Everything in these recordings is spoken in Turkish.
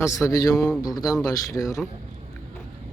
Aslında videomu buradan başlıyorum.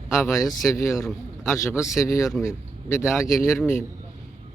Havayı seviyorum. Acaba seviyor muyum? Bir daha gelir miyim?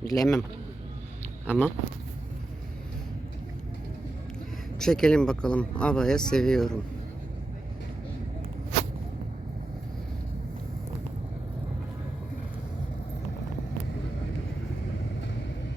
Bilemem. Ama çekelim bakalım. Havaya seviyorum.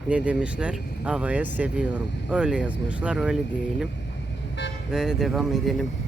Ne demişler? Havaya seviyorum. Öyle yazmışlar. Öyle diyelim. Ve devam edelim.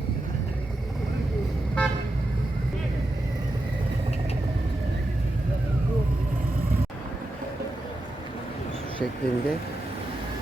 Şeklinde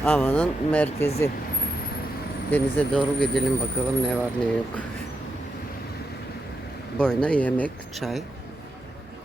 havanın merkezi. Denize doğru gidelim bakalım ne var ne yok. Boyuna yemek, çay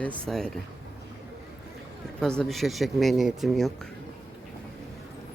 vesaire. Pek fazla bir şey çekmeye niyetim yok.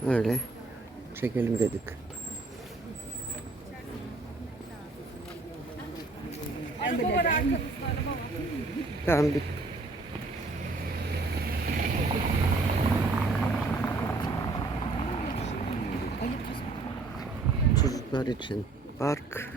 Öyle çekelim dedik. Tamam bir Çocuklar için park.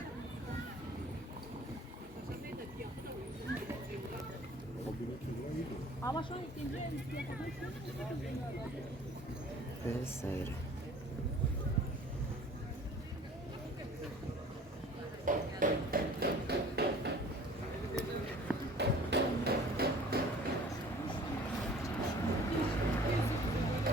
El vesaire.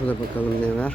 Burada bakalım ne var.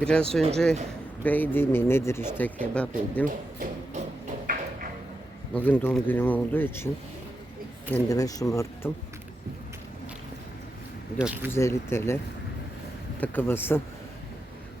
Biraz önce beydi mi nedir işte kebap yedim. Bugün doğum günüm olduğu için kendime şımarttım. 450 TL takıbası.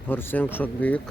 Porsiyon çok büyük.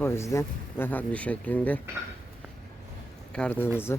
O yüzden rahat bir şekilde karnınızı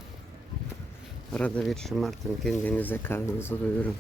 arada bir şımartın kendinize karnınızı doyurun.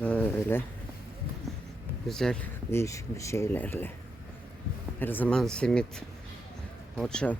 Böyle güzel değişik bir şeylerle. Her zaman simit, poğaça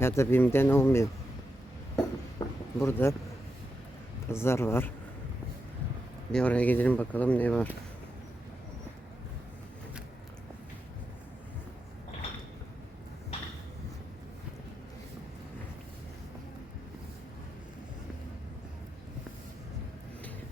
ya da bimden olmuyor. Burada pazar var. Bir oraya gidelim bakalım ne var.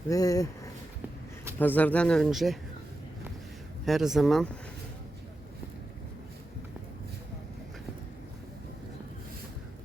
Ve pazardan önce her zaman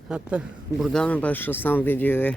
hatta buradan mı başlasam videoya.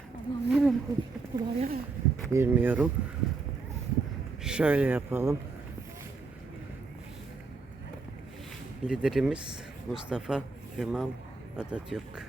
Bilmiyorum. Şöyle yapalım. Liderimiz Mustafa Kemal Atatürk.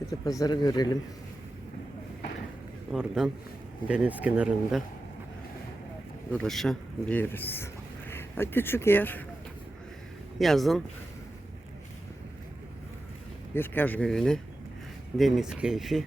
Bir de pazarı görelim. Oradan deniz kenarında dolaşabiliriz. Ha, küçük yer. Yazın birkaç gününe deniz keyfi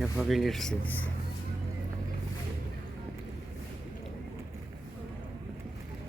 yapabilirsiniz.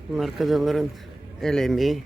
Bunlar kadınların el emeği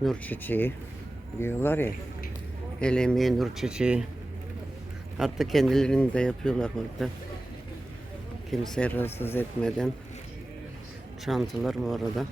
nur çiçeği diyorlar ya el emeği nur çiçeği hatta kendilerini de yapıyorlar orada kimseye rahatsız etmeden çantalar bu arada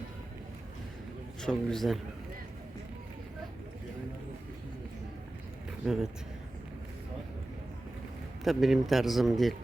çok güzel Evet. Tabii benim tarzım değil.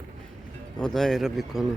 O da ayrı bir konu.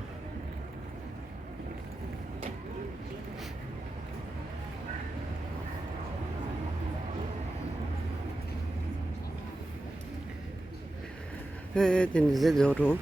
Ve denize doğru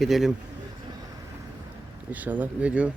gidelim. İnşallah video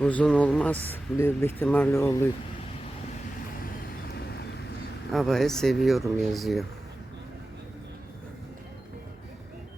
uzun olmaz. Bir ihtimalle oluyor. Havayı seviyorum yazıyor.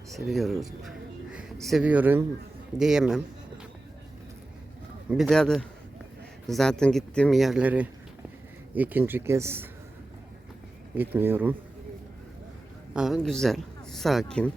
Seviyoruz. Seviyorum diyemem. Bir daha da zaten gittiğim yerlere ikinci kez gitmiyorum. Ama güzel, sakin,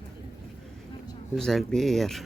güzel bir yer.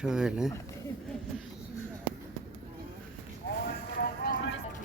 Şöyle.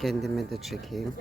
Kendime de çekeyim.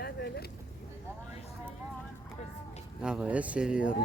Havayı seviyorum.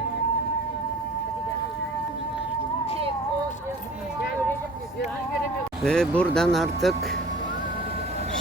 Ve buradan artık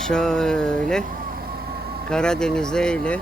şöyle Karadeniz'e ile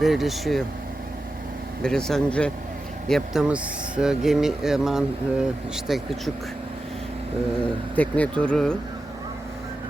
birleşiyor. Biraz önce yaptığımız e, gemi aman e, işte küçük e, tekne turu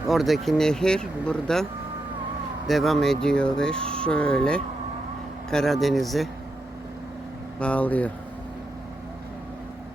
oradaki nehir burada devam ediyor ve şöyle Karadeniz'e bağlıyor.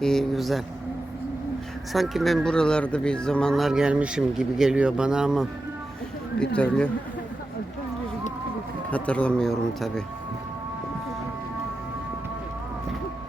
İyi güzel. Sanki ben buralarda bir zamanlar gelmişim gibi geliyor bana ama bir türlü hatırlamıyorum tabi.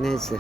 Neyse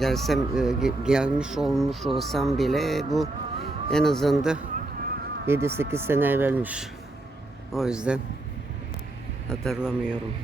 gelsem e, ge- gelmiş olmuş olsam bile bu en azından 7-8 sene evvelmiş. O yüzden hatırlamıyorum.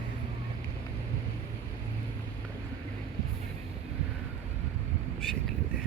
Bu şekilde.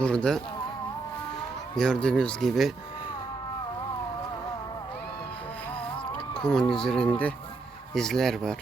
Burada gördüğünüz gibi kumun üzerinde izler var.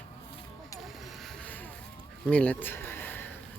Millet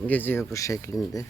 geziyor bu şeklinde.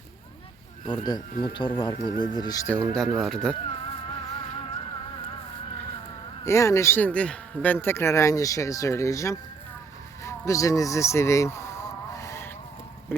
Orada motor var mı nedir işte ondan vardı. Yani şimdi ben tekrar aynı şeyi söyleyeceğim. Güzelinizi seveyim.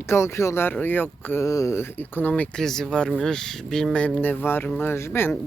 Kalkıyorlar yok e, ekonomik krizi varmış bilmem ne varmış. Ben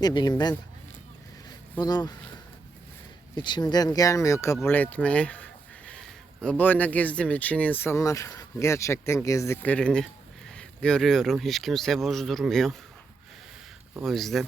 ne bileyim ben bunu içimden gelmiyor kabul etmeye. Boyuna gezdiğim için insanlar gerçekten gezdiklerini görüyorum. Hiç kimse boş durmuyor. O yüzden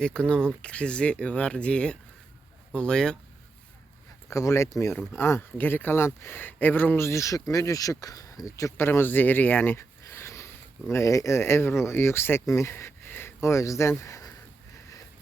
ekonomik krizi var diye olaya kabul etmiyorum. Ah, geri kalan euromuz düşük mü? Düşük. Türk paramız değeri yani. E, e, Euro yüksek mi? O yüzden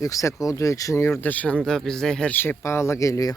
yüksek olduğu için yurt dışında bize her şey pahalı geliyor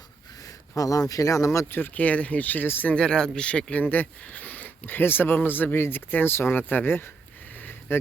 falan filan ama Türkiye içerisinde rahat bir şekilde hesabımızı bildikten sonra tabi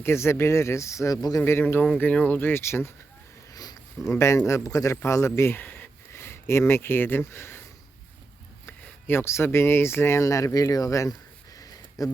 gezebiliriz. E, Bugün benim doğum günü olduğu için ben e, bu kadar pahalı bir yemek yedim. Yoksa beni izleyenler biliyor ben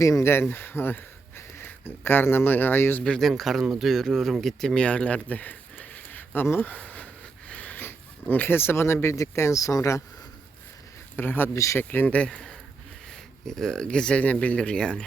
BİM'den e, karnımı A101'den karnımı duyuruyorum gittiğim yerlerde. Ama hesabını bildikten sonra rahat bir şekilde e, gezilebilir yani.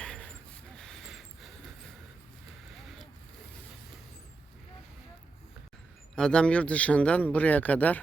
Adam yurt dışından buraya kadar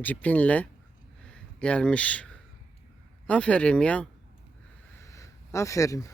cipinle gelmiş. Aferin ya. Aferin.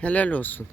Helal olsun.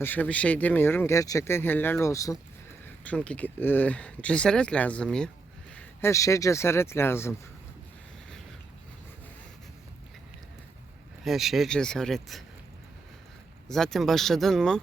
Başka bir şey demiyorum. Gerçekten helal olsun. Çünkü e, cesaret lazım ya. Her şey cesaret lazım. Her şey cesaret. Zaten başladın mı?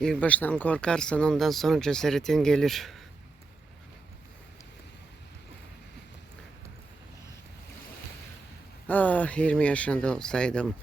İlk baştan korkarsan ondan sonra cesaretin gelir. Ah 20 yaşında olsaydım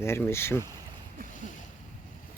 vermişim.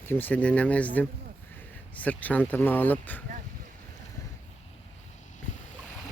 Kimse denemezdim. Sırt çantamı alıp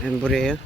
ben buraya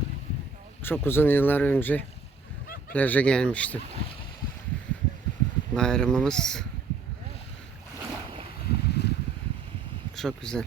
çok uzun yıllar önce plaja gelmiştim. Bayramımız çok güzel.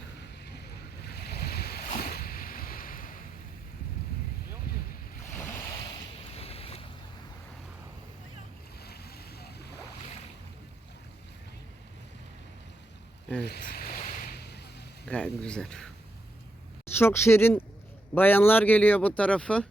Evet. Gayet güzel. Çok şirin bayanlar geliyor bu tarafa.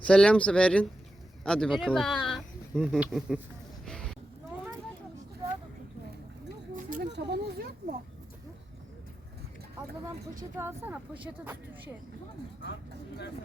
Selam verin. Hadi bakalım. Sizin tabanınız yok mu? Abladan poşeti alsana, poşete tutup şey.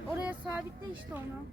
Oraya sabitle işte onu.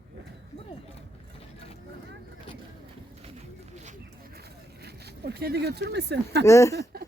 O kedi götürmesin.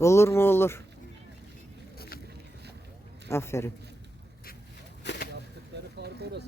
Olur mu olur. Aferin. Yaptıkları farkı orası.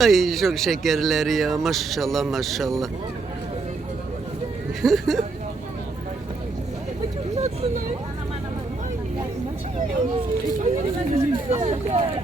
Ay çok şekerler ya maşallah maşallah.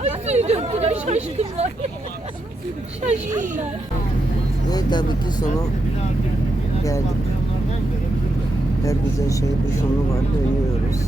Ay döktüler şaşkınlar. Şaşkınlar. Ve tabii ki sonu geldik. Her güzel şeyin bir sonu var dönüyoruz.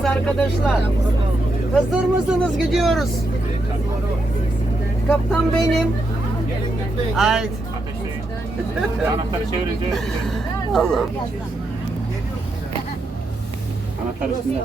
Mısınız arkadaşlar? Hazır mısınız? Gidiyoruz. Kaptan benim. Haydi. Anahtarı çevireceğiz. Allah'ım. Anahtar üstünde.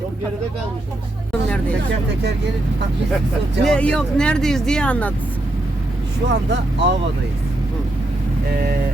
Çok geride. Neredeyiz? Teker teker gelip. Ne, yok neredeyiz diye anlat. Şu anda Ava'dayız. Ee,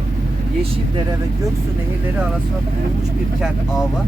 Yeşildere ve Göksu nehirleri arasında kurulmuş bir kent Ava.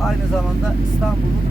Aynı zamanda İstanbul'un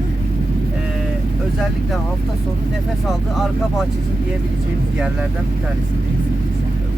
ee, özellikle hafta sonu nefes aldığı arka bahçesi diyebileceğimiz yerlerden bir tanesindeyiz.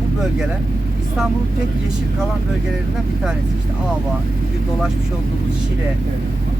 Bu bölgeler İstanbul'un tek yeşil kalan bölgelerinden bir tanesi. İşte Ava, bugün dolaşmış olduğumuz Şile,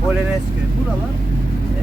Polonezköy. Buralar ee,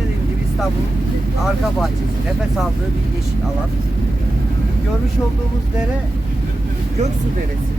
dediğim gibi İstanbul'un arka bahçesi, nefes aldığı bir yeşil alan. Görmüş olduğumuz dere Göksu Deresi.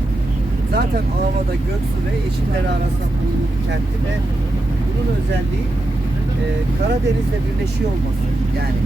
Zaten Ava'da Göksu ve Yeşildere arasında bulunduğu bir kentti ve bunun özelliği e, Karadeniz'le birleşiyor olması. Yani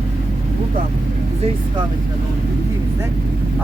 buradan kuzey istikametine doğru gittiğimizde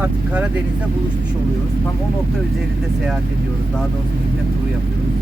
artık Karadeniz'le buluşmuş oluyoruz. Tam o nokta üzerinde seyahat ediyoruz. Daha doğrusu tekne turu yapıyoruz.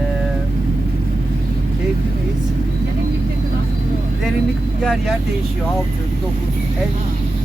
E, keyifli miyiz? Derinlik yer yer değişiyor. 6, 9, en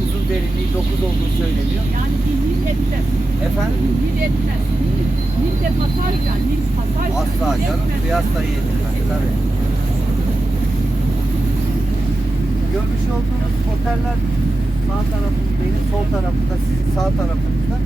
uzun derinliği 9 olduğu söyleniyor. Yani etmez. Efendim? Nil etmez. Nil de batar ya. Nil batar ya. Asla Nil canım. etmez. Kıyas dahi edilmez. Tabii. Görmüş olduğunuz oteller sağ tarafımda, benim sol tarafımda, sizin sağ tarafınızda.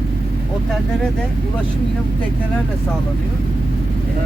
Otellere de ulaşım yine bu teknelerle sağlanıyor. Ee,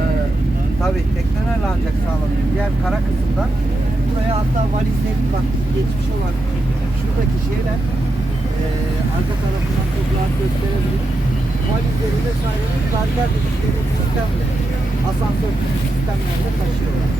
tabii teknelerle ancak sağlanıyor. Diğer kara kısımdan buraya hatta valizlerin bak geçmiş olan şuradaki şeyler ee, arka tarafından toprağı gösterebilir. Valizleri vesaireleri zargar dedikleri sistemle asansör sistemlerle taşıyorlar.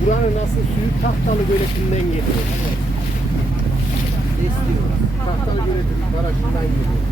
Buranın nasıl suyu tahtalı göletinden geliyor. Besliyorlar. Tahtalı göletin barajından geliyor.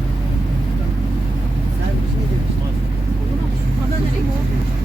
Sen bir şey demiştin. Ha, su.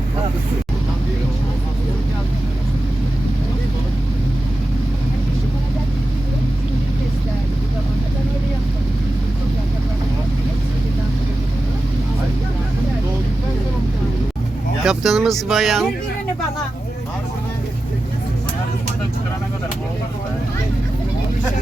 Kaptanımız bayan. Birini bana.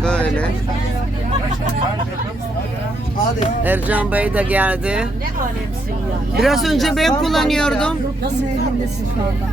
Böyle. Hadi. Ercan Bey de geldi. Biraz önce ben kullanıyordum. Nasıl elindesin şu anda?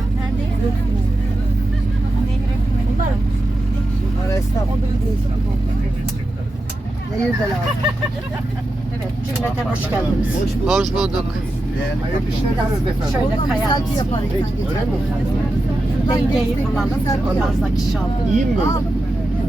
Bunlar esnaf. Nehir de lazım. evet, cümleten hoş geldiniz. Hoş bulduk. Hoş bulduk. Hayırlı işler efendim. Şöyle kayar mısın? Öyle mi? Dengeyi bulalım. Biraz da kişi aldım. İyi mi?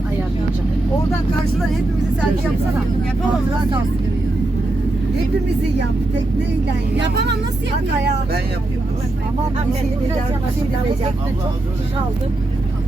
Ayarlayacağım. Oradan karşıdan hepimizi selfie yapsana. Yapamam nasıl Hepimizi yap. Tekneyle yap. Yapamam nasıl yapayım? Bak ayağa. Ben yapayım. Tamam bir şey Biraz diyeceğim. Bir şey yanaşın. diyeceğim. Çok kişi aldım.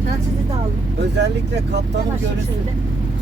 Ben sizi de aldım. Özellikle kaptanım Yanaşın görürsün. şöyle.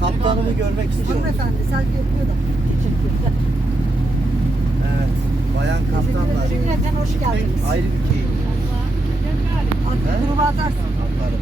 Kaptanımı görmek istiyorum. Hanımefendi selfie yapıyor da. Evet. Bayan kaptanlar. Cümleten hoş geldiniz. Ayrı bir keyif. Artık gruba atarsın. Atlarım.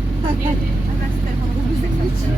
Bu bizim için.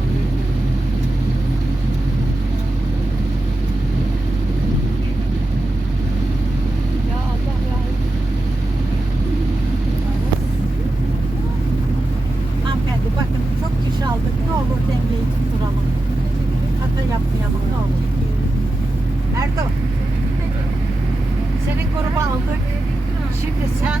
Şimdi sen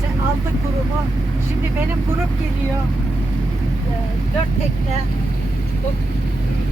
sen aldın grubu. Şimdi benim grup geliyor. Ee, dört tekne. Dok-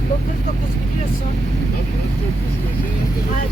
Dokuz dokuz biliyorsun. Tabii burası çökmüş köşe yaptı. Hayır,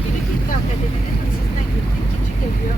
akademinin sizden gitti. ikinci geliyor.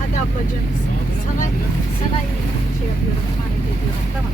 Hadi ablacığım. Sana sana şey yapıyorum. Emanet ediyorum. Tamam.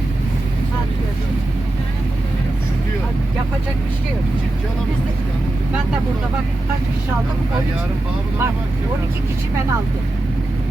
Hadi görüşürüz. Yapacak bir şey yok. Biz de, ben de burada bak kaç kişi aldım? Ben 12. yarın Bağburun'a Bak bakacağım. 12 kişi ben aldım.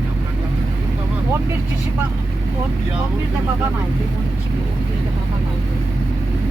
Yapraklar döküldü tamam. 11 kişi ba- on, Bir yağmur 11 de babam aldı. 12 mi 11 de babam aldı.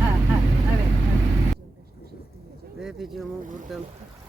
Ha ha evet. evet. Ve videomu buradan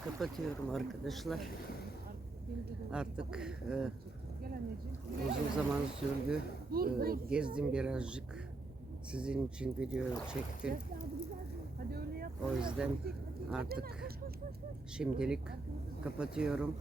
kapatıyorum arkadaşlar. Artık e, uzun zaman sürdü. E, gezdim birazcık. Sizin için video çektim. O yüzden artık şimdilik kapatıyorum.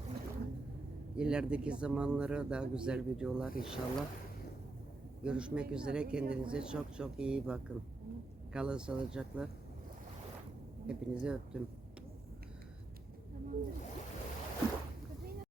İlerideki zamanlara daha güzel videolar inşallah. Görüşmek üzere. Kendinize çok çok iyi bakın. Kalın sağlıcakla. Hepinizi öptüm. Thank you.